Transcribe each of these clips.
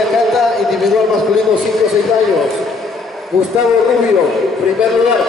categoría cata individual masculino 5 o 6 años. Gustavo Rubio, primer lugar.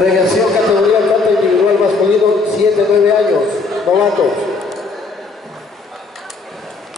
Premiación categoría cata individual masculino 7-9 años, novato.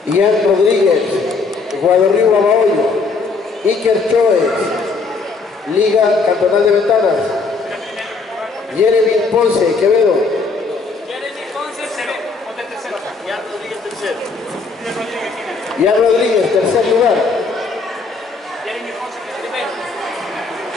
Ian Rodríguez, Guadalupe Babahoyo, Iker Choes, Liga Cantonal de Ventanas. Jeremy Ponce, Quevedo. Jeremy Ponce, tercero. Ponte tercero acá. Ian Rodríguez tercero. Tercer lugar.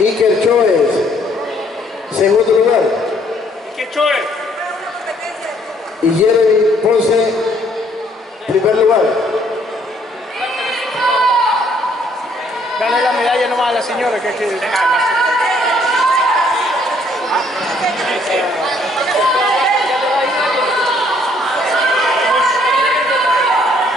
Iker Choes, segundo lugar. ¿Y qué choe? Y Jeremy Ponce, primer lugar. Dale la medalla nomás a la señora que, que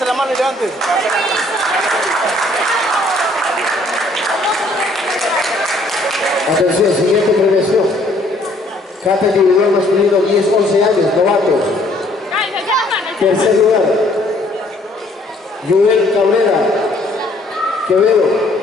La mano y. Atención, siguiente premiación. Cata individual masculino 10-11 años, novatos. Tercer lugar. Joel Cabrera, Quevedo.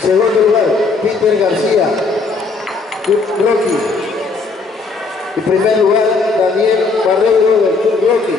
Segundo lugar, Peter García, Rocky. Y primer lugar, Daniel Barrero del Rocky.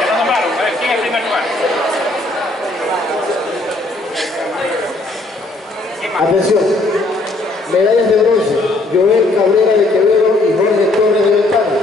Ya lo nombraron. A ver, ¿quién es el primer lugar? ¿Quién más? Atención. Medallas de bronce. Joel Cabrera de Quevedo y Jorge Torres de Ventana.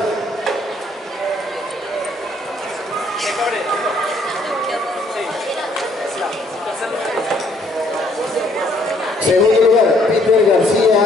Segundo lugar, Peter García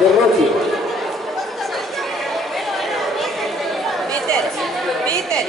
de Rocky. Peter, Peter.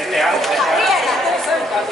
Este algo, este algo.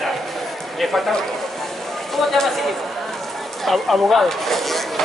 Ya. Le falta otro. ¿Cómo te llamas, hijo? Ab- Abogado,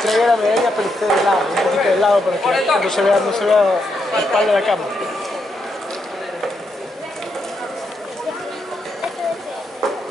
traiga la medalla pero usted de lado, un poquito de lado para que no la espalda de la cámara.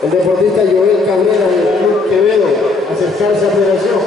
El deportista Joel Cabrera del Club Quevedo. Acercarse a federación.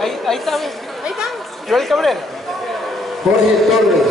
Ahí, ahí está. Ahí están. Joel Cabrera. Jorge Torres.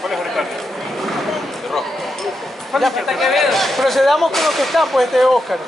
¿Cuál es Jorge De rojo. Ya, procedamos con lo que está, pues, este Oscar.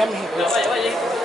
Quer me reconhecer?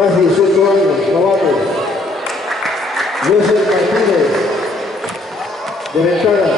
más de 18 años, novatos. José Martínez de Ventana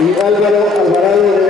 y Álvaro Alvarado de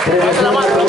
Hace la mano.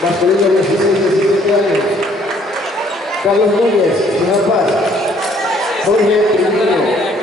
Masculino 17 años. Carlos Núñez, Ciudad Paz. Jorge Primero,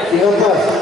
Ciudad Paz.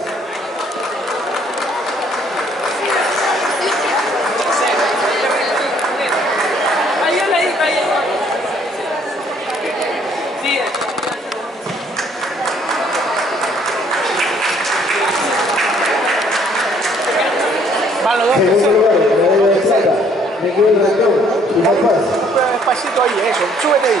alto ahí, eso, súbete ahí.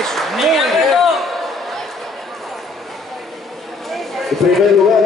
Eso, muy bien. En primer lugar.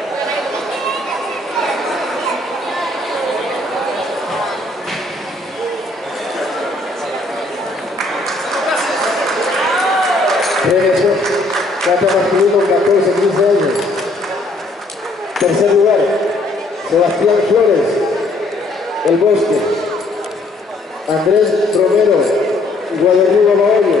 Guadalupe Baoño.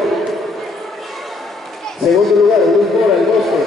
Segundo lugar, Luis Mora, el bosque.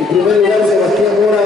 Y primer lugar, Sebastián Mora,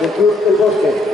del Club El Bosque.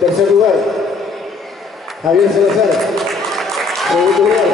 Tercer lugar, Javier Salazar. Segundo lugar,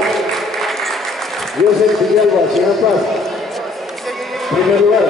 Joseph Villalba, Ciudad Paz. Primer lugar.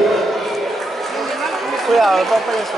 Cuidado, vamos a eso.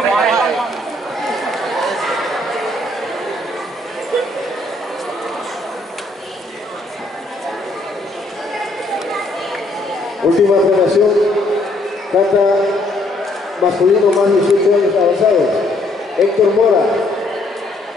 ¿Cómo última premiación, canta masculino más 18 años avanzados. Héctor Mora,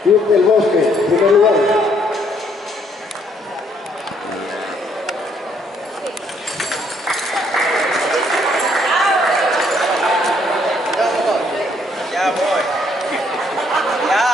Club del Bosque, primer lugar. Ya voy. Ya.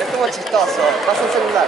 Es como chistoso. Pasa el celular.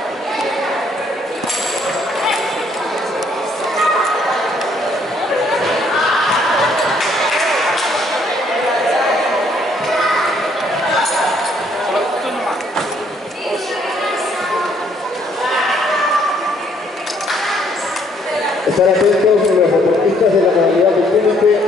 Estar atentos los deportistas de la modalidad del límite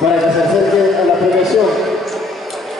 para que se acerquen a la premiación.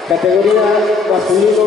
Categoría masculino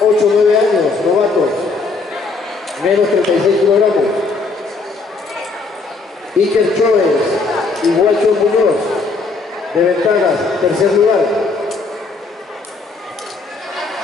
8-9 años, novatos, menos 36 kilogramos. Iker Choes y Guacho Muñoz, de ventanas, tercer lugar.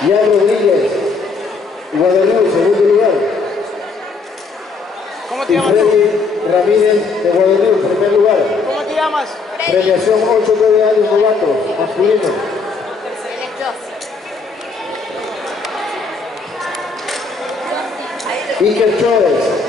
Ian Rodríguez, Guadalupe, segundo lugar. ¿Cómo te Y llamas tú? Freddy Ramírez de Guadalupe, primer lugar. ¿Cómo te llamas? Premiación 8-9 años novatos, masculino. Iker Chávez.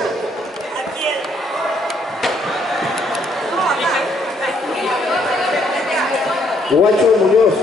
Guacho Muñoz.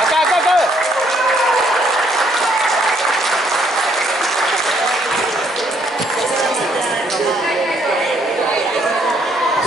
Acá, acá, acá.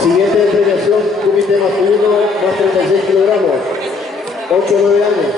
Siguiente premiación, comité masculino, más 36 kilogramos, 8-9 años.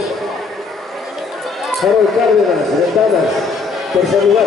Harold Cárdenas, Ventanas, tercer lugar.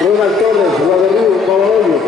Ronald Torres, Guadalupe, Babahoyo,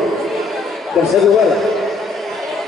tercer lugar.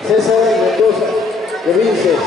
César Mendoza, de Vinces,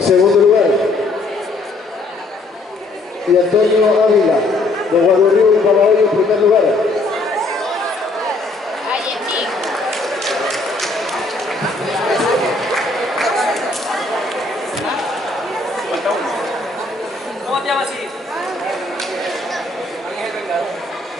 segundo lugar. Y Antonio Ávila, de Guadalupe, Babahoyo, primer lugar. ¿Cómo te llamas así?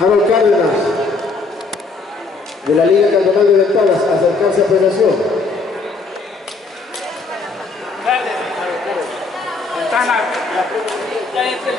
Harold Cárdenas, de la Liga Cantonal de Ventanas, acercarse a premiación. Verde. Ventana. Ya entré.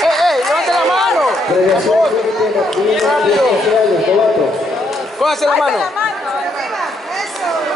¡Eh, eh! ¡Levante la mano! Premiación Comité Masculino de 15 años, novatos. Cójase la mano.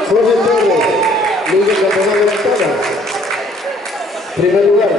Jorge Torres, Liga Cantonal de Ventanas, primer lugar.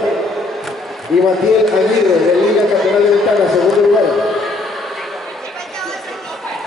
Y Matiel Aguirre, de Liga Cantonal de Ventanas, segundo lugar.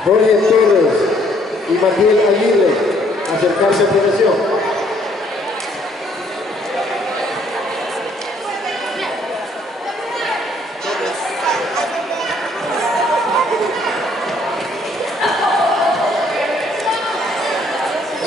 Jorge Torres y Matiel Aguirre, acercarse a premiación.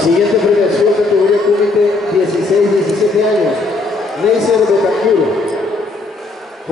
Siguiente premiación, categoría comité 16-17 años. Neisser Betancur.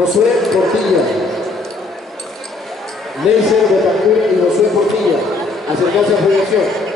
Josué Portilla. Neisser Betancur y Josué Portilla. Acercarse a premiación.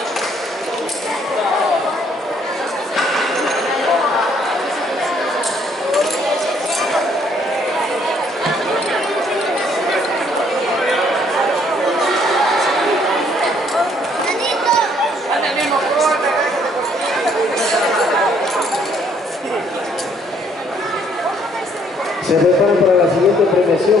Siguiente premiación.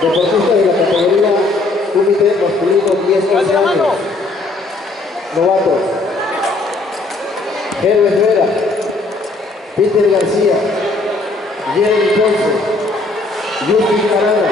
Deportistas de la categoría Comité Masculino 10 Levante la mano. años. Novatos. Herbert Vera, Peter García, Jeremy Ponce, Yuki Arana.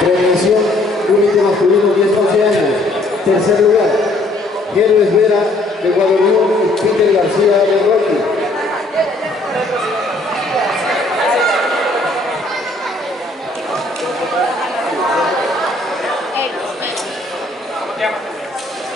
Prevención, Comité Masculino 10 11 años. Tercer lugar, Herbert Vera de Guadalupe y Peter García de Rocky.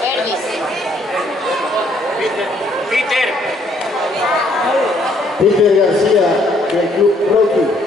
Elvis. Peter. Peter García del Rocky.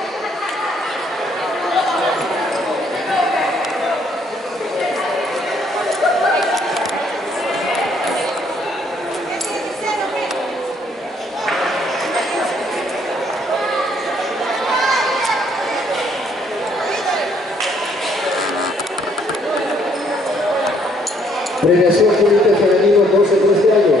Premiación Comité Femenino 12-13 años.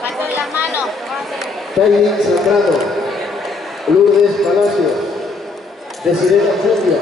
Faltan las manos. Zambrano, Lourdes Palacios, Desiree Furia.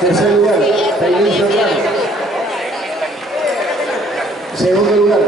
Tercer lugar, Taini Zambrano. Segundo lugar,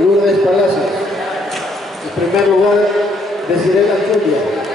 Lourdes Palacios. En primer lugar, Desiree Furia.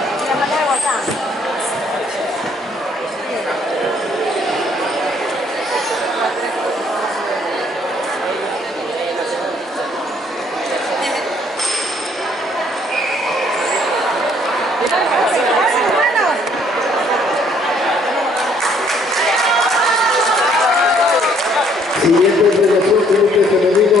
Siguiente premiación, Comité Femenino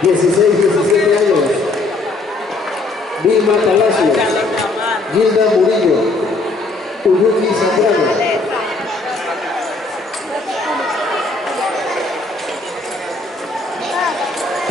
16-17 años. Vilma Palacios, Gilda Murillo, Uyuki Zambrano.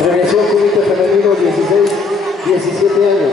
Premiación Comité Femenino 16-17 años.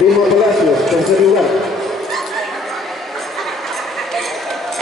Vilma Palacios, tercer lugar.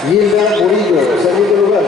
Gilda Murillo, segundo lugar.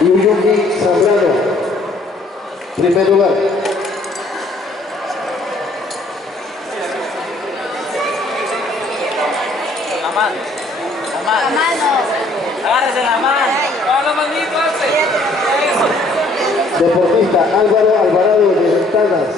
Yuyuki Zambrano, primer lugar. La mano. La mano. La mano. Agárrese la mano. Hola, manito. Deportista Álvaro Alvarado de Ventanas.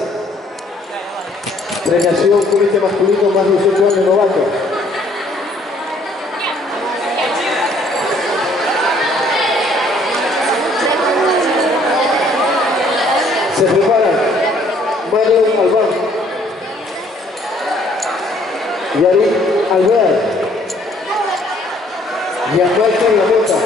Premiación Comité Masculino más 18 años novato. Se preparan Mario Albán, Yarin Alvear, Gianmarco Lamota,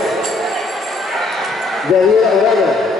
Yadier Arana,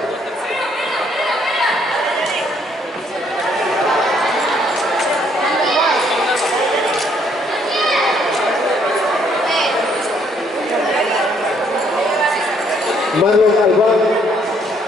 Marlon Albán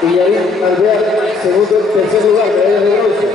y Yarin Alvear, segundo, tercer lugar, medalla de bronce.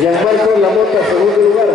Gianmarco Lamota, segundo lugar.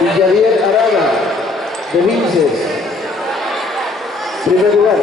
Y Yadier Arana, de Vinces, primer lugar.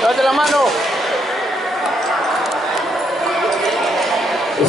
Levante la mano.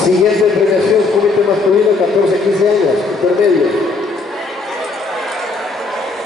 Siguiente premiación, Comité Masculino, 14-15 años, intermedio.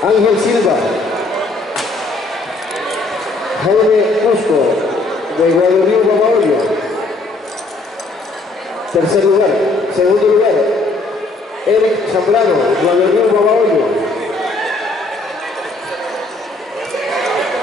Ángel Silva. Jaime Cusco, de Guadalupe, Babahoyo. Tercer lugar. Segundo lugar, Eric Zambrano, Vladimir Babaoyo.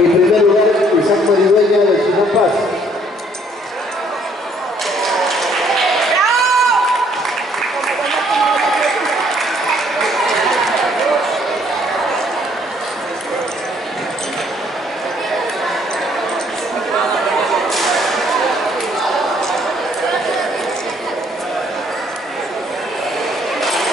Y primer lugar, Isaac Maridueña de Simón Paz.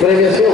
Premiación.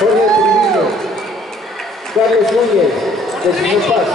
Jorge Trivino. Carlos Núñez, de Paz.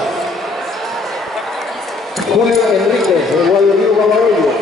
Julio Enríquez, de Guadalupe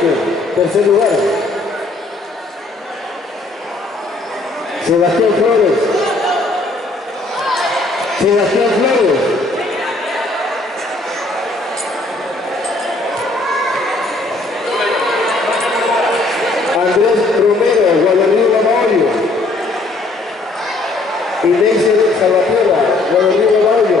Salvatierra, Rodrigo Bayo,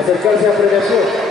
acercarse a premiación.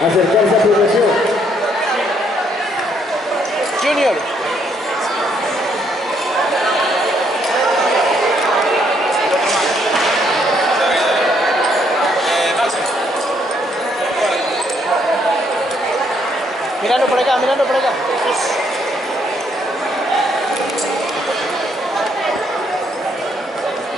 acercarse a profesión.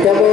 Ricardo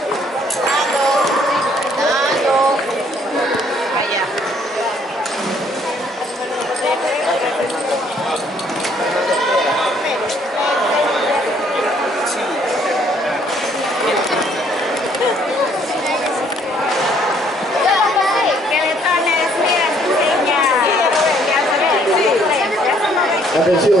Atención.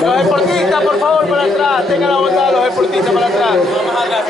Los deportistas, por favor, para atrás. Tengan la bondad, los deportistas para atrás.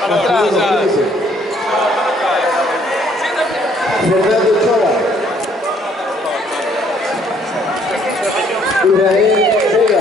Para atrás. Fernando Chora. Israel Vega.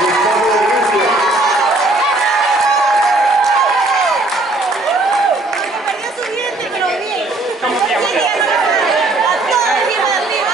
Gustavo Galicia. Perdió su diente, pero bien. ¿Cómo se llama? A todo arriba, arriba.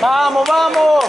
Vamos, vamos.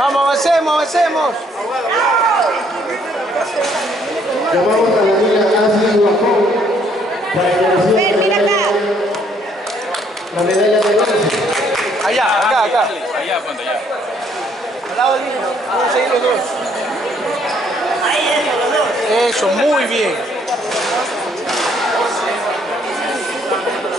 Vamos, avancemos, avancemos. Llamamos a la niña Ashley Guajón para que reciba Ven, mira acá. la medalla de bronce. Allá, acá, acá. Allá, ponte allá. Al lado del niño. Vamos a seguir los dos. Eso, muy bien.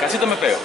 Casito me pego.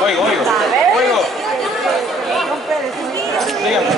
Oigo, oigo. Oigo. Dígame.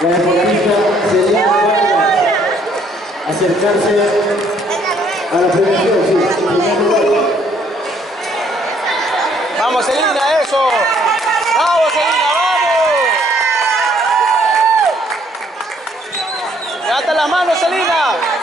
La deportista Vargas. Acercarse a la premiación, Marcelina!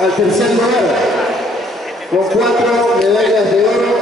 Al tercer lugar, con cuatro medallas de oro,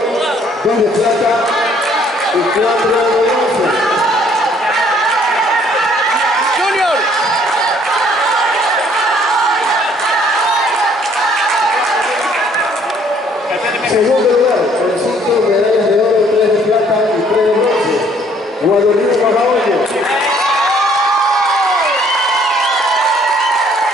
dos de plata y cuatro de bronce.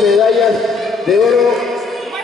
medallas de oro,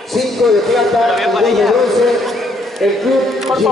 5 de plata, 2 de. El club Por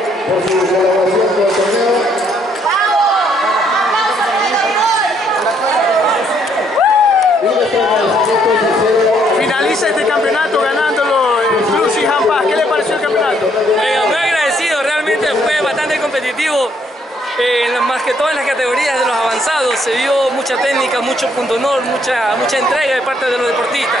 en- más que todo en las categorías de los avanzados, se vio mucha técnica, mucho punto honor, mucha, mucha entrega de parte de los deportistas.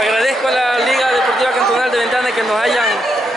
Agradezco a la Liga Deportiva Cantonal de Ventana que nos hayan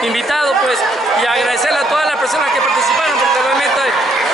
invitado, pues, y agradecerle a todas las personas que participaron, porque realmente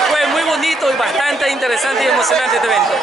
fue muy bonito y bastante interesante y emocionante este evento.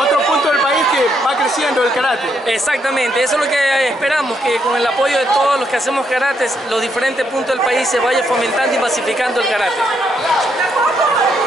Otro punto del país que va creciendo el karate. Exactamente, eso es lo que esperamos, que con el apoyo de todos los que hacemos karates, los diferentes puntos del país se vaya fomentando y masificando el karate.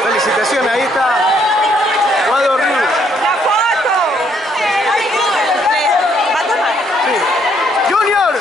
Felicitaciones, ahí está Guado. ¡La foto! ¿Va a tomar? Sí. Junior.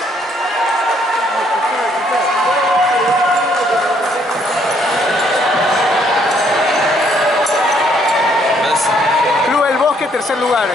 Club El Bosque, tercer lugar.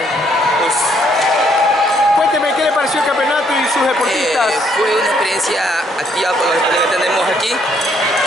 Pues, Cuénteme qué le pareció el campeonato y sus deportistas. eh, fue una experiencia activa por lo que tenemos aquí.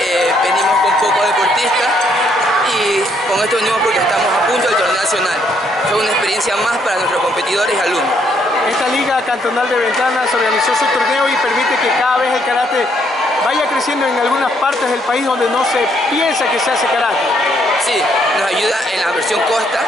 Eh, venimos con pocos deportistas y con esto venimos porque estamos a punto del torneo nacional. Fue una experiencia más para nuestros competidores y alumnos. Esta liga cantonal de ventanas organizó su torneo y permite que cada vez el karate vaya creciendo en algunas partes del país donde no se piensa que se hace karate. Sí, nos ayuda en la versión costa,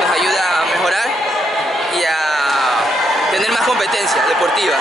nos ayuda a mejorar y a tener más competencia deportiva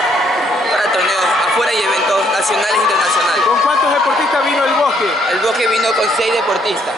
para torneos afuera y eventos nacionales e internacionales. ¿Con cuántos deportistas vino el bosque? El bosque vino con seis deportistas.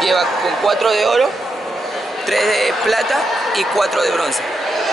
Lleva con cuatro de oro, tres de plata y cuatro de bronce.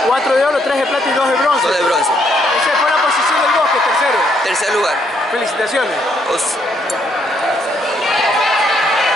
Cuatro de oro, tres de plata y dos de bronce. Dos de bronce. Esa fue la posición del bosque, tercero. Tercer lugar. Felicitaciones. Os-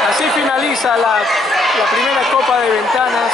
Así finaliza la, la primera Copa de Ventanas.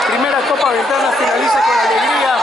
La primera Copa de Ventanas finaliza con alegría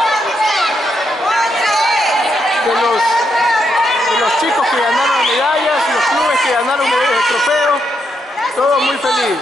los, los chicos que ganaron medallas, los clubes que ganaron el trofeo. Todo muy feliz.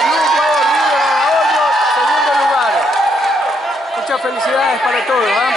Club Guado Río de Babahoyo, segundo lugar. Mucha felicidades para todos. ¿ah?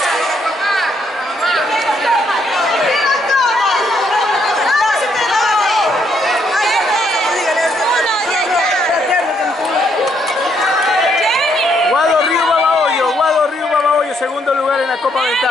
Guado Río Babahoyo, Guado Río Babahoyo, segundo lugar en la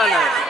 Copa Ventana.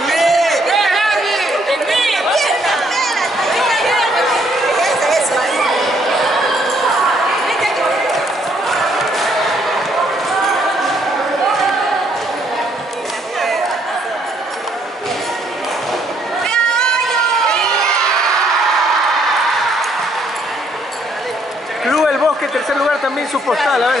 Club El Bosque, tercer lugar también su postal, a ver.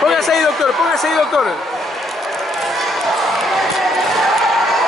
Póngase ahí, doctor, póngase ahí, doctor.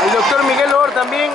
El doctor Miguel Or también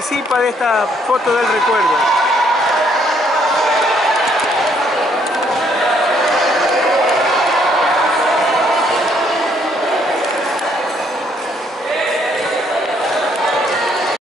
participa de esta foto del recuerdo.